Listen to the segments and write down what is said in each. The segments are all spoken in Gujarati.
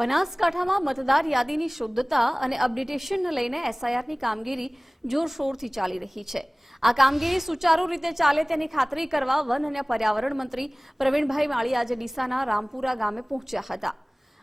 બનાસકાંઠામાં મતદાર યાદીની શુદ્ધતા અને અપડેટેશનને લઈને એસઆઈઆરની કામગીરી જોરશોરથી ચાલી રહી છે. આ કામગીરી સુચારુ રીતે ચાલે તેની ખાતરી કરવા વન અને પર્યાવરણ મંત્રી પ્રવીણભાઈ માળી આજે ડીસાના રામપુરા ગામે પહોંચ્યા હતા.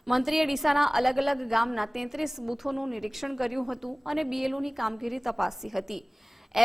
મંત્રીએ ડીસાના અલગ અલગ ગામના તેત્રીસ બૂથોનું નિરીક્ષણ કર્યું હતું અને બીએલઓની કામગીરી તપાસી હતી.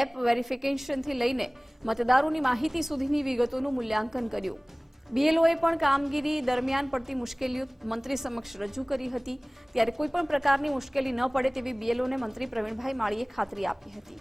એપ વેરિફિકેશનથી લઈને મતદારોની માહિતી સુધીની વિગતોનું મૂલ્યાંકન કર્યું. બીએલઓએ પણ કામગીરી દરમિયાન પડતી મુશ્કેલીઓ મંત્રી સમક્ષ રજૂ કરી હતી. ત્યારે કોઈ પણ પ્રકારની મુશ્કેલી ન પડે તેવી બીએલઓને મંત્રી પ્રવીણભાઈ માળીએ ખાતરી આપી હતી.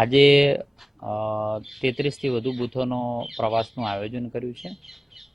આજે તેત્રીસથી વધુ બૂથોનો પ્રવાસનું આયોજન કર્યું છે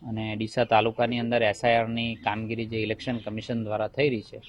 અને ડીસા તાલુકાની અંદર એસઆઈઆરની કામગીરી જે ઇલેક્શન કમિશન દ્વારા થઈ રહી છે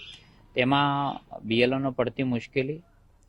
તેમાં બીએલઓનો પડતી મુશ્કેલી,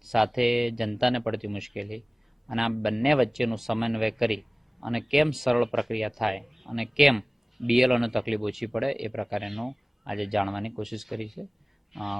સાથે જનતાને પડતી મુશ્કેલી અને આ બંને વચ્ચેનું સમન્વય કરી અને કેમ સરળ પ્રક્રિયા થાય અને કેમ બીએલઓને તકલીફ ઓછી પડે એ પ્રકારેનું આજે જાણવાની કોશિશ કરી છે.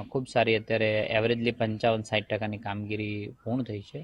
ખૂબ સારી અત્યારે એવરેજલી પંચાવન સાઠ ટકાની કામગીરી પૂર્ણ થઈ છે.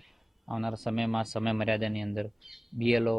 આવનારા સમયમાં સમય મર્યાદાની અંદર બીએલઓ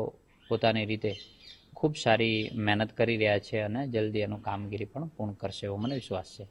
પોતાની રીતે ખૂબ સારી મહેનત કરી રહ્યા છે અને જલ્દી એનું કામગીરી પણ પૂર્ણ કરશે એવો મને વિશ્વાસ છે.